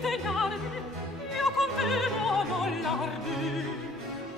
svegliarmi io con te non ho larmi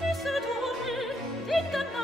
e se tu mi ingannavi